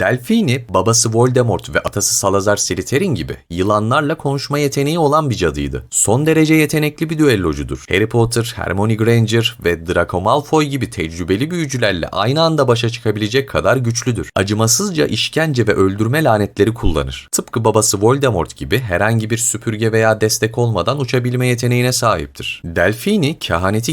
Delphine, babası Voldemort ve atası Salazar Slytherin gibi yılanlarla konuşma yeteneği olan bir cadıydı. Son derece yetenekli bir düellocudur. Harry Potter, Hermione Granger ve Draco Malfoy gibi tecrübeli büyücülerle aynı anda başa çıkabilecek kadar güçlüdür. Acımasızca işkence ve öldürme lanetleri kullanır. Tıpkı babası Voldemort gibi herhangi bir süpürge veya destek olmadan uçabilme yeteneğine sahiptir. Delphine, kehaneti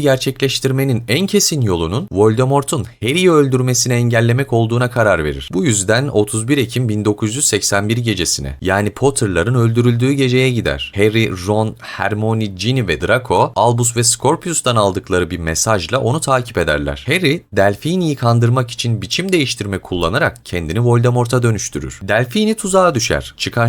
gerçekleştirmenin en kesin yolunun Voldemort'un Harry'i öldürmesini engellemek olduğuna karar verir. Bu yüzden 31 Ekim 1981 gecesine yani Potter'ların öldürüldüğü geceye gider. Harry, Ron, Hermione, Ginny ve Draco Albus ve Scorpius'tan aldıkları bir mesajla onu takip ederler. Harry, Delphine'i kandırmak için biçim değiştirme kullanarak kendini Voldemort'a dönüştürür. Delphine tuzağa düşer. Çıkan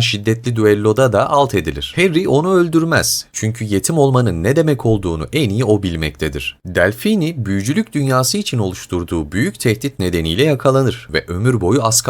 şiddetli düelloda da alt edilir. Harry onu öldürmez. Çünkü yetim olmanın ne demek olduğunu en iyi o bilmektedir. Delphine, büyücülük dünyası için oluşturduğu büyük tehdit nedeniyle yakalanır ve ömür boyu Azkaban